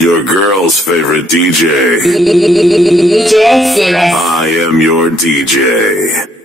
Your girl's favorite DJ. DJ. I am your DJ.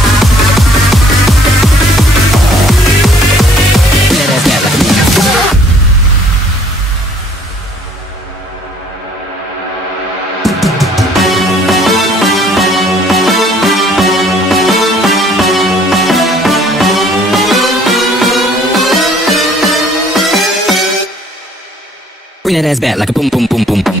Ass back like a boom, boom, boom, boom, boom.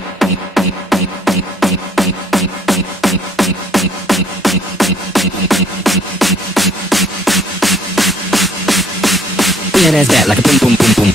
Bring that ass back like a boom, boom, boom, boom.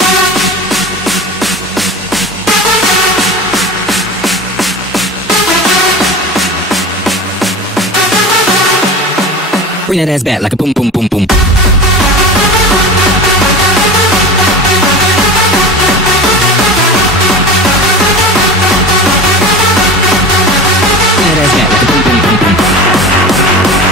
Bring that ass back like a boom, boom, boom, boom.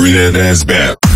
Bring that ass back.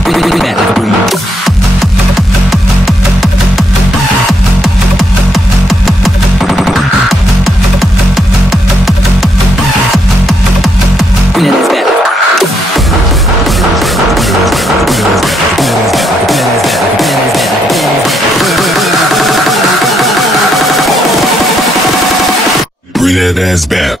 Bring that ass back.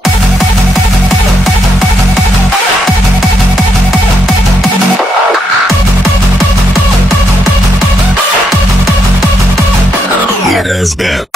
Bring that ass back.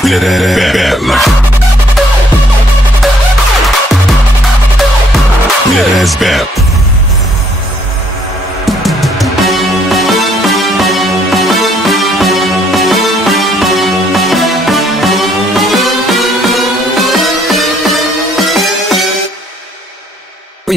Bring that ass back. Bring that ass back.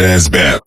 Ass back.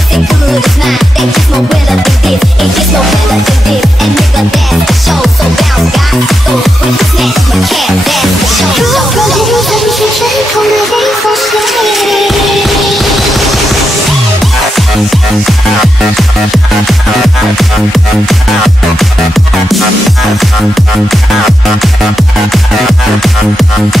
Thank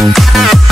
you.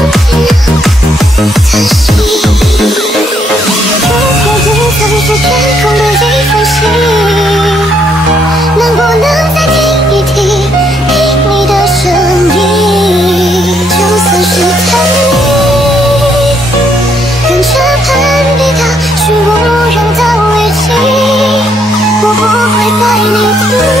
たいに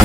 Oh,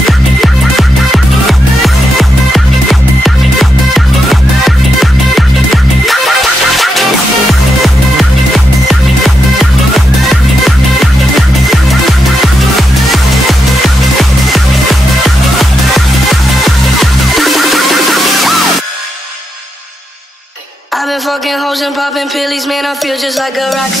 just like a rock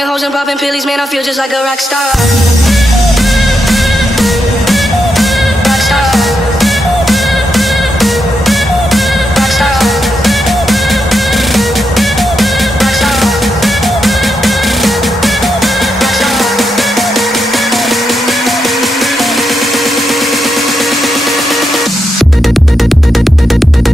fucking hoes and popping pillies, man, I feel just like a rock star.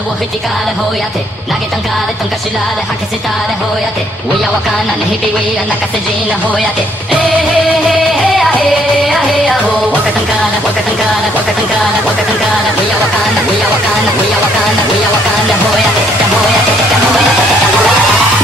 からを引きからほうやて。投げたんかれたんかしらで吐きしたでほうやて。うやわかんなね日々うや泣かせじなほうやて。えー、へーへーへーへやへやほ。うわかたんからわかたんからわかたんからわかたんから。うやわかんなうやわかんなうやわかんなうやわかんなほうやてだほうやてだほうやてだほうやて。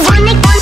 you wanna go